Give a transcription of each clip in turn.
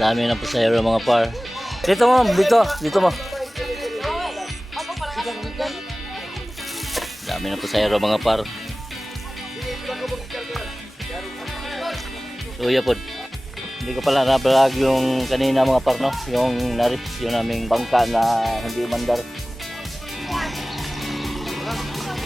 Dami ng pasahero mga par. Dito mo, dito, dito mo. Dami ng pasahero mga par. Luya po. Hindi ko pala na-vlog yung kanina mga par, no? Yung naris, yung naming bangka na hindi mandar.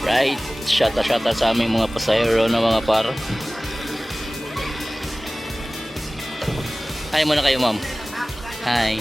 Right, out sa aming mga pasahero na mga par. Hi muna kayo, ma'am. Hi.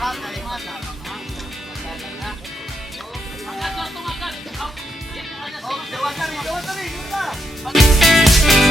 Tumagal, tumagal. Oh, dawatan rin, dawatan rin. Yun na.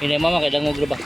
Ini mama kay dangog ba?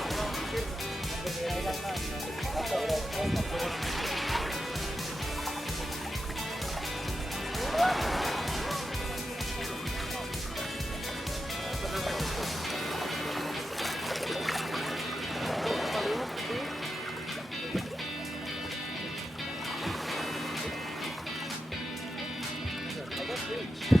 Ta.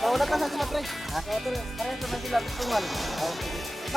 Wala ka sa sila, pre. Ha? Parehas naman sila, tungal.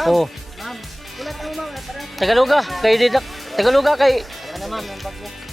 Oh, Ma'am, ulat ang ma'am. Tagaluga kay Didak. Tagaluga kay Ano ma'am, yung bag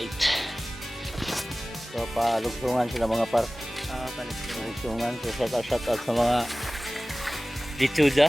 niya. Right. So palugtungan sila mga par. Ah, balik. Lugtungan. So shout out shout out sa mga Dituda.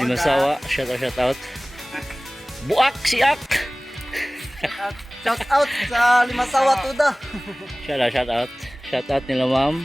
Dimasawa. Shout out shout out. Buak siak. Shout out sa Limasawa Tuda. Shout out shout out. Shout out nila ma'am.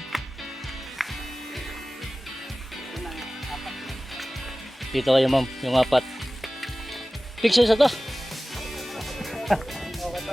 Dito kayo ma'am, yung apat. Picture sa to.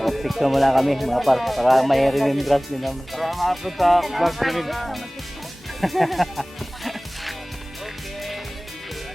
Oh, Picture muna kami mga par para may remembrance din naman. Para ma-upload sa vlog rin.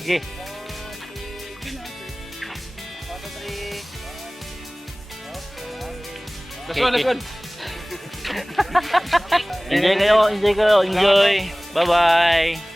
Sige. Last one, last one. Enjoy kayo, enjoy kayo, enjoy. Bye-bye.